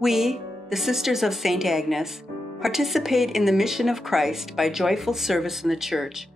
We, the Sisters of St. Agnes, participate in the mission of Christ by joyful service in the Church,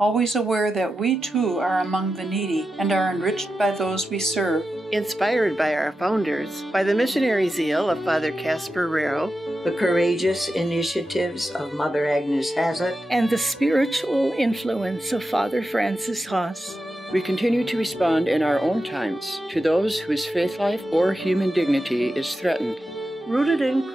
always aware that we too are among the needy and are enriched by those we serve. Inspired by our founders, by the missionary zeal of Father Caspar Rehrl, the courageous initiatives of Mother Agnes Hazotte, and the spiritual influence of Father Francis Haas. We continue to respond in our own times to those whose faith life or human dignity is threatened. Rooted in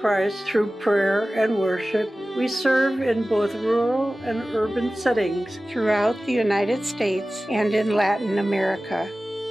Christ through prayer and worship, we serve in both rural and urban settings throughout the United States and in Latin America.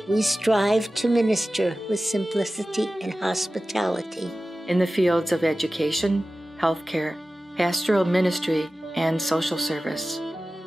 We strive to minister with simplicity and hospitality in the fields of education, healthcare, pastoral ministry, and social service.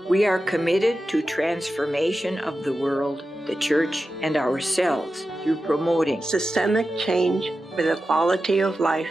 We are committed to transformation of the world, the church, and ourselves through promoting systemic change for the quality of life,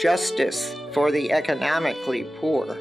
justice for the economically poor,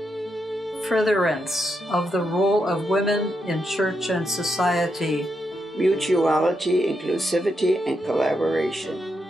furtherance of the role of women in church and society, mutuality, inclusivity, and collaboration.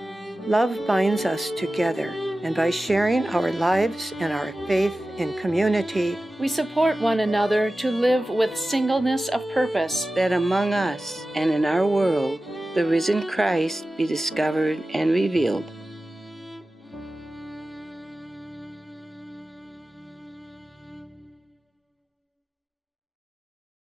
Love binds us together, and by sharing our lives and our faith in community, we support one another to live with singleness of purpose. That among us and in our world, the risen Christ be discovered and revealed.